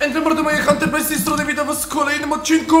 Entermordy moje Hunter bez tej strony witam was w kolejnym odcinku!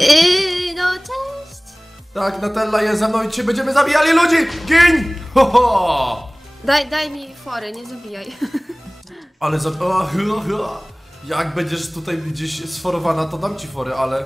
Yy, no cześć! Tak, Natella jest ze mną i dzisiaj będziemy zabijali ludzi! Gin! Ho, ho! Daj, daj mi fory, nie zabijaj. Ale za... Jak będziesz tutaj gdzieś sforowana, to dam ci fory, ale...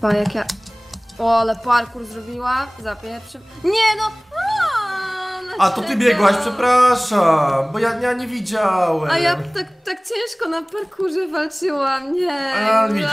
Pa, jak ja... O, ale parkour zrobiła za pierwszym... Nie no! A, to ty biegłaś, przepraszam, bo ja, ja nie widziałem. A ja tak, tak ciężko na parkurze walczyłam, nie. A, bla. widzisz?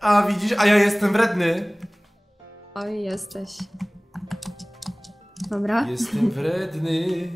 A widzisz, a ja jestem wredny. Oj, jesteś. Dobra. Jestem wredny.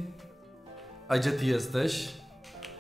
A gdzie ty jesteś?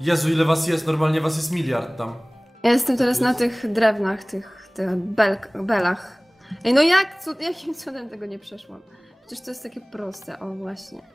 Jezu, ile was jest? Normalnie was jest miliard tam. Ja jestem teraz na tych drewnach, tych, tych bel, belach. Ej, no jak, cud, jakim cudem tego nie przeszłam? Przecież to jest takie proste, o właśnie.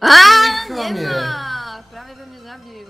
A, nie ma! Prawie by mnie zabił.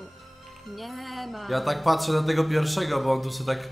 Nie ma. Ja tak patrzę na tego pierwszego, bo on tu sobie tak...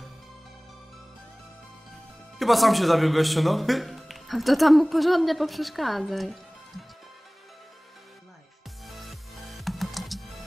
Chyba sam się zabił gościu, no. A to tam mu porządnie poprzeszkadzaj.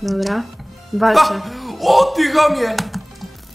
Dobra, walczę. O, ty chamie!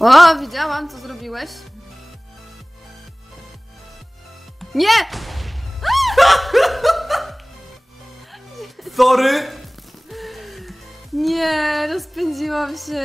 O, widziałam, co zrobiłeś. Nie! Sorry! Nie, rozpędziłam się.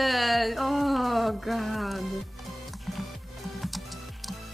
O, god.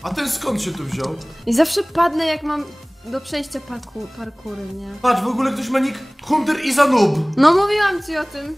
A ten skąd się tu wziął? I zawsze padnę, jak mam do przejścia parku, parkury, nie? Patrz, w ogóle ktoś ma nick Hunter i Zanub. No, mówiłam ci o tym.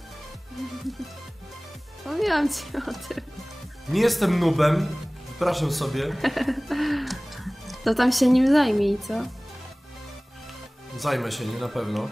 mówiłam ci o tym. Nie jestem nubem. Przepraszam sobie. To tam się nim zajmij, co? Zajmę się, nie na pewno.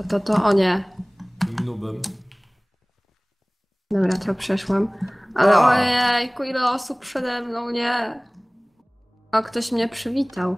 To, to, to, o nie. Nubem. Dobra, to przeszłam. Ale A. ojejku, ile osób przede mną, nie. O, ktoś mnie przywitał.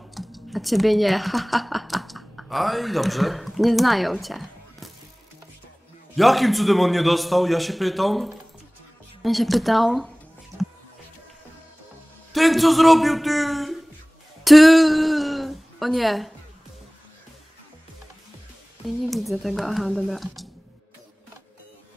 A ciebie nie. A i dobrze. nie znają cię. Jakim cudem on nie dostał? Ja się pytam. On się pytał. Ten co zrobił ty? Ty! O nie. Ja nie widzę tego, aha, dobra.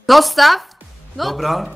Dostaw! No, Dobra.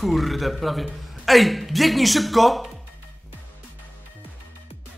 Kurde, prawie. Ej, biegnij szybko!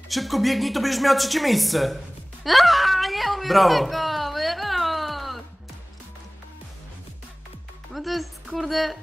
Szybko biegnij, to będziesz miała trzecie miejsce. A, nie umiem Brawo. tego! bo ja- o. Bo to jest, kurde...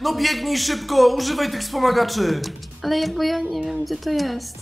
No biegnij szybko, używaj tych wspomagaczy. Ale ja, bo ja nie wiem, gdzie to jest.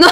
No!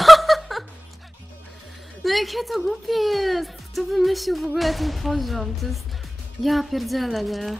No jakie to głupie jest! Kto wymyślił w ogóle ten poziom? To jest... Ja pierdzielę, nie?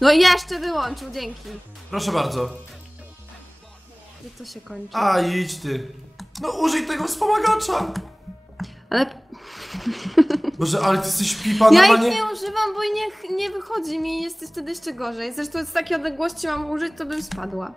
No i jeszcze wyłączył, dzięki. Proszę bardzo. Gdzie to się kończy? A, idź ty. No użyj tego wspomagacza. Ale Boże, ale ty jesteś pipa ja ich normalnie. nie używam, bo nie, nie wychodzi mi i jest wtedy jeszcze gorzej. Zresztą z takiej odległości mam użyć, to bym spadła.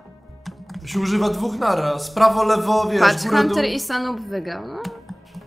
Się używa dwóch naraz. Prawo, lewo, wiesz, Patrz, górę, dół. Hunter i Sanub wygrał, no.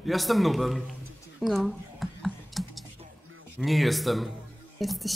Ja Jestem nubem. No, Nie jestem. jesteś...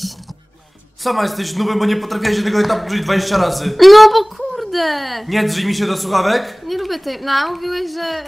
Sama jesteś nubem, bo nie potrafiłaś tego etapu użyć 20 razy. No bo kurde! Nie drzyj mi się do słuchawek. Nie lubię tej. No, mówiłeś, że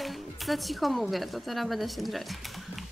za cicho mówię, to teraz będę się drzeć.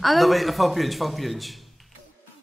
Ale. Dawaj V5, V5.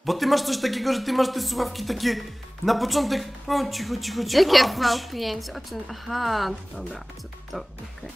Bo ty masz coś takiego, że ty masz te słuchawki takie na początek. O, cicho, cicho, cicho. Jakie a później- V5? O czym? Aha, dobra, to. to okej.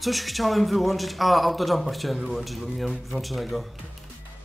Coś chciałem wyłączyć. A, autojumpa chciałem wyłączyć, bo miałem włączonego.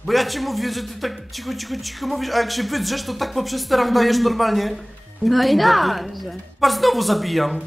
Bo ja ci mówię, że ty tak cicho, cicho, cicho mówisz, a jak się wydrzesz, to tak po przesterach dajesz normalnie. No i dobrze. Patrz, znowu zabijam.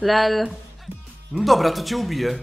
Lel. No dobra, to cię ubiję.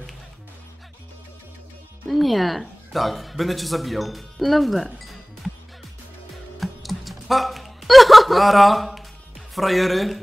Nie. Tak, będę cię zabijał. No we. Ha! Lara! Frajery!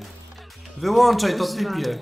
Wyłączaj to typie.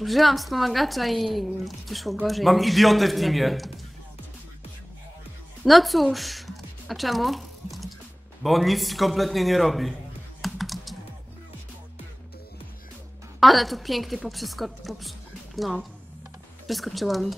Użyłam wspomagacza i wyszło gorzej. Mam niż idiotę w teamie. No cóż. A czemu? Bo on nic kompletnie nie robi. Ale to pięknie poprzesko... Poprze... No. Przeskoczyłam.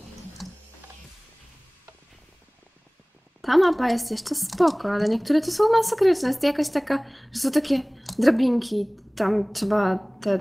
Ta mapa jest jeszcze spoko, ale niektóre to są masakryczne. Jest jakaś taka, że są takie drabinki tam trzeba ten...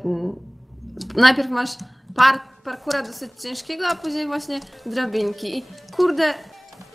Najpierw masz par parkura dosyć ciężkiego, a później właśnie drabinki. I kurde,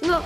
no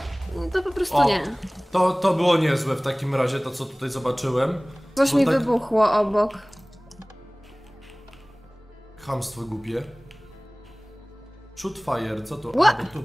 to po prostu O. nie. To, to było niezłe w takim razie, to co tutaj zobaczyłem. Coś mi tak- wybuchło obok. Chamstwo głupie. Shoot fire, co to? Ła- tu.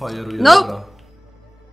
Tu fire'uje, No. dobra.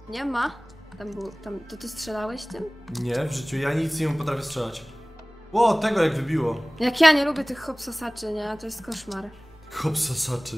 Nie ma. Tam był, tam, to ty strzelałeś tym? Nie, w życiu ja nic nie potrafię strzelać. Ło, tego jak wybiło. Jak ja nie lubię tych hopsosaczy, nie? To jest koszmar. Hopsasaczy.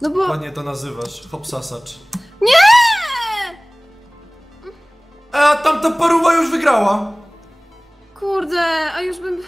No bo... Ładnie to nazywasz. Hopsasacz. Nie! A tamta paruwa już wygrała. Kurde, a już bym...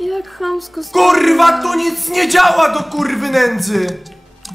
Jak chamsko Kurwa, to nic nie działa do kurwy nędzy.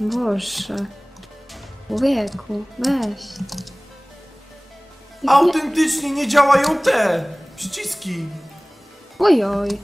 Boże. Człowieku, weź. Nie... Autentycznie nie działają te przyciski. Ojoj.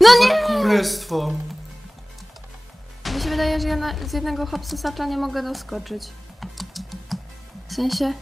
No nie! Kurestwo. Mi się wydaje, że ja na, z jednego hopsosacza nie mogę doskoczyć. W sensie...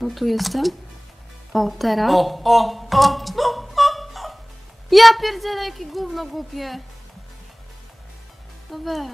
No tu jestem. O, teraz. O, o, o, no. Ja pierdzielę, jakie gówno głupie. No we.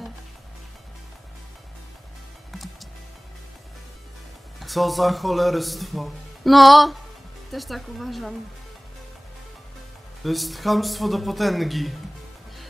Co za cholerstwo. No, też tak uważam. To jest chamstwo do potęgi.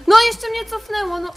No, jeszcze mnie cofnęło, no.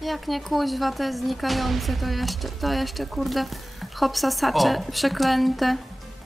Jak nie kuźwa te znikające, to jeszcze, to jeszcze kurde hopsasacze O. przeklęte.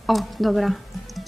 O, dobra.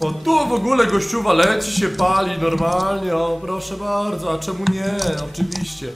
O, tu w ogóle gościuwa leci się pali normalnie, o proszę bardzo, a czemu nie? Oczywiście.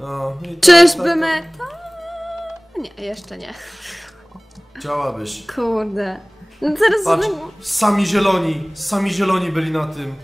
O, i to Czyżby tak- meta? Nie, jeszcze nie. Chciałabyś. Kurde. No teraz... Patrz, sami zieloni, sami zieloni byli na tym.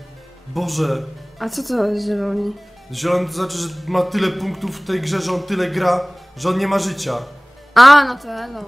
Boże. A co to zieloni? Zielony to znaczy, że ma tyle punktów w tej grze, że on tyle gra, że on nie ma życia. A, no to elo.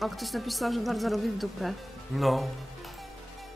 O, ktoś napisał, że bardzo lubi w dupę. No.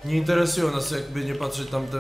Nie interesują nas jakby nie patrzeć tam te...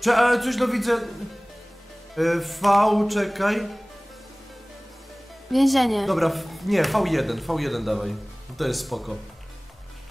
Cze, ale coś no widzę... Y, V, czekaj. Więzienie. Dobra, f, nie, V1, V1 dawaj. To jest spoko.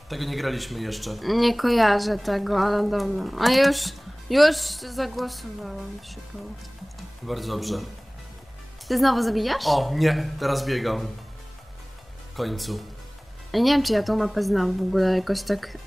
Tego nie graliśmy jeszcze. Nie kojarzę tego, ale dobra. A już, już zagłosowałam, przypał. Bardzo dobrze. Ty znowu zabijasz? O, nie, teraz biegam. W końcu. Ja nie wiem, czy ja tą mapę znam w ogóle jakoś tak,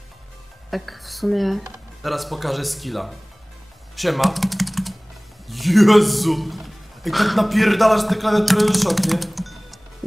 tak w sumie. Teraz pokażę skilla. Siema. Jezu! I tak napierdalasz tę klawiaturę, że szok, nie?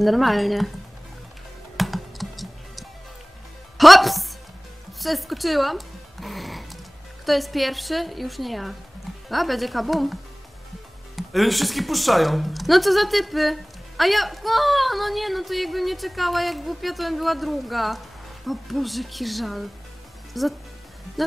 Normalnie. Hops! Przeskoczyłam. Kto jest pierwszy? Już nie ja. A, będzie kabum. I oni wszystkich puszczają. No co za typy? A ja. O, no nie, no to jakbym nie czekała jak głupia, to bym była druga. O Boże, jaki żal. Za. No.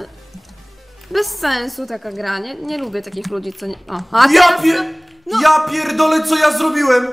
Bez sensu taka gra, nie, nie lubię takich ludzi, co nie. O, a Ja pier... no- Ja pierdolę, co ja zrobiłem!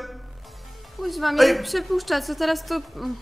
Kuźwa mnie Ej. przepuszcza, co teraz to... mm.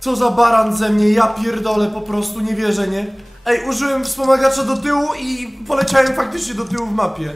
Co za baran ze mnie, ja pierdolę, po prostu nie wierzę, nie? Ej, użyłem wspomagacza do tyłu i poleciałem faktycznie do tyłu w mapie.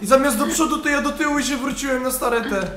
I zamiast do przodu, to ja do tyłu i się wróciłem na stare te.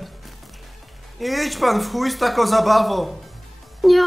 Idź pan w chuj z taką zabawą. Nie.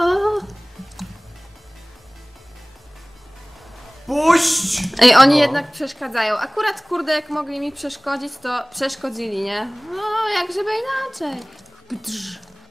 Puść! Ej, oni No. jednak przeszkadzają. Akurat, kurde, jak mogli mi przeszkodzić, to przeszkodzili, nie? No, jak żeby inaczej.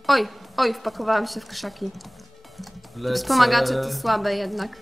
Oj, oj, wpakowałam się w krzaki. Lecę, Wspomagacze to słabe jednak.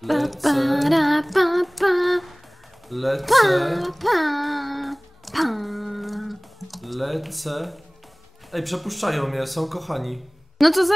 Pa, pa, lecę, ra, pa, pa, lecę, pa, pa. lecę. Ej, przepuszczają mnie, są kochani. No to za...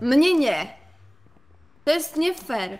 Mnie nie. To jest nie fair.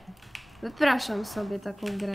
Wypraszam sobie taką grę.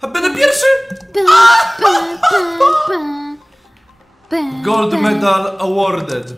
A będę pierwszy! Pa, pa, pa, pa. Pa, Gold medal awarded.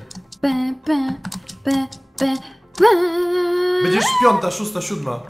Będziesz piąta, szósta, siódma.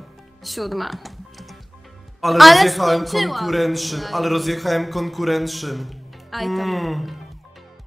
Siódma. Ale, Ale rozjechałem skończyłam. konkurenczyn, ale rozjechałem konkurenczyn. Aj tam. Mm.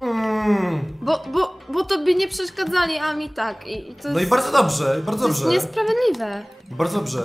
Mm. Bo, bo, bo tobie nie przeszkadzali, a mi tak. I, i to No i jest, bardzo dobrze, bardzo to jest dobrze. niesprawiedliwe. Bardzo dobrze.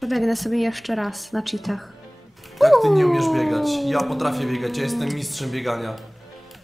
Przebiegnę sobie jeszcze raz na cheatach. Jak ty nie umiesz biegać? Ja potrafię biegać, ja jestem mistrzem biegania.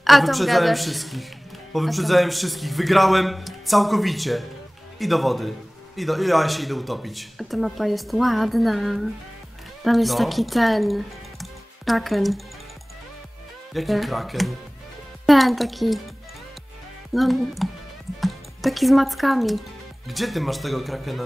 A to Wyprzedzałem wszystkich. Bo wyprzedzałem wszystkich. Wygrałem całkowicie. I do wody. I, do, ja się idę utopić. A ta mapa jest ładna. Tam jest No. taki ten... Kraken. Jaki Nie. kraken? Ten taki... No... Taki z mackami. Gdzie ty masz tego krakena?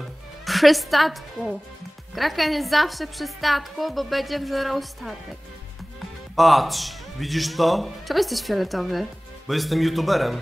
Przy statku. Kraken jest zawsze przy statku, bo będzie wżerał statek. Patrz, widzisz to? Czemu jesteś fioletowy? Bo jestem youtuberem.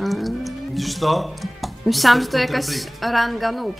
Mm. Widzisz to? Myślałam, że to jakaś ranga noob.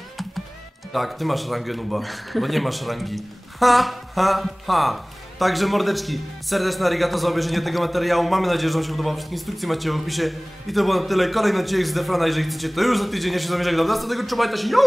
Tak, ty masz rangę nuba, bo nie masz rangi. Ha, ha, ha. Także mordeczki, serdeczna arigato za obejrzenie tego materiału. Mamy nadzieję, że wam się podobał. Wszystkie instrukcje macie w opisie. I to było na tyle. Kolejny odcinek z Defrana. Jeżeli chcecie, to już za tydzień. Ja się z wami żegnam. Do następnego. Trzymajcie się. Yo!